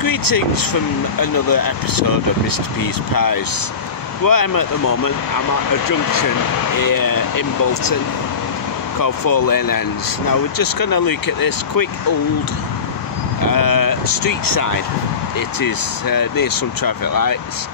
Greetings from another episode of Mr. B's Pies. Where I'm at the moment, I'm at a junction here in Bolton called Four Lane Ends. Now we're just going to look at this quick old uh, street sign. It is uh, near some traffic lights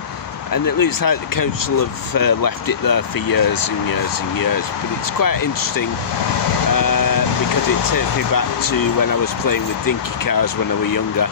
and it looks like the council have uh, left it there for years and years and years. But it's quite interesting uh, because it takes me back to when I was playing with dinky cars when I was younger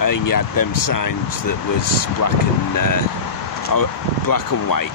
and you had them signs that was black and uh, black and white.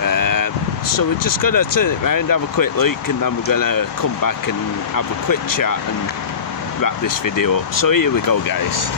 Uh, so we're just going to turn it around, have a quick look, and then we're going to come back and have a quick chat and wrap this video up. So here we go, guys.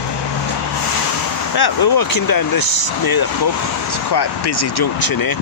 Yeah, we're walking down this near the pub. It's quite busy junction here.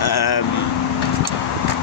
Um,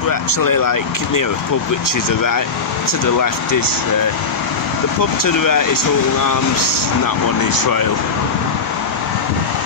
we're actually like near a pub, which is the right. To the left is. Uh, the pub to the right is Hulton Arms, and that one is Royal.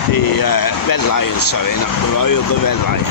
The uh, Red Lion, sorry, not the Royal, the Red Lion.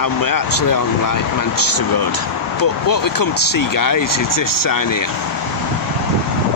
And we're actually on like Manchester Road. But what we come to see, guys, is this sign here.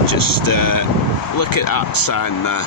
Just uh, look at that sign there.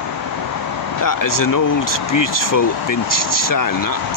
That is an old, beautiful vintage sign. That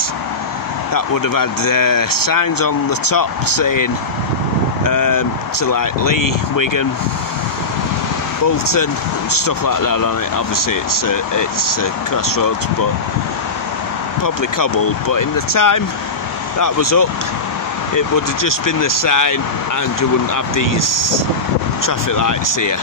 that would have had uh, signs on the top saying um, to like Leigh, Wigan, Bolton and stuff like that on it. Obviously, it's a, it's a crossroads, but probably cobbled. But in the time that was up, it would have just been the sign, and you wouldn't have these traffic lights here.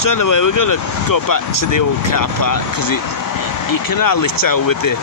So anyway, we're going to go back to the old car park because you can hardly tell with the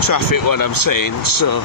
traffic what I'm saying. So,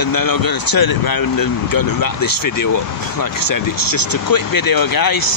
and then I'm going to turn it round and going to wrap this video up. Like I said, it's just a quick video, guys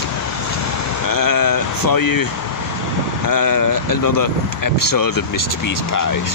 for you uh, another episode of Mr. B's Pies.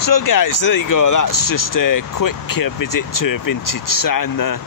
So, guys, there you go. That's just a quick uh, visit to a vintage sign there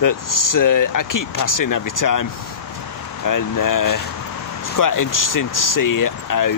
that uh, I keep passing every time, and uh, it's quite interesting to see how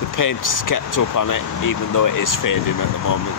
the paint is kept up on it, even though it is fading at the moment.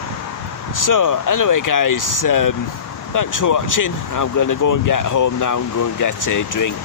So, anyway, guys, um, thanks for watching. I'm going to go and get home now and go and get a drink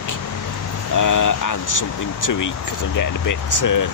uh, and something to eat because I'm getting a bit uh,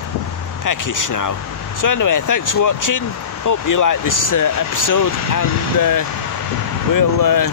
peckish now. So anyway, thanks for watching. Hope you like this uh, episode, and uh, we'll uh,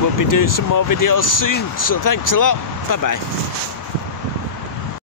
we'll be doing some more videos soon. So thanks a lot. Bye bye.